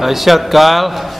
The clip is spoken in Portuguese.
Aí se acalma.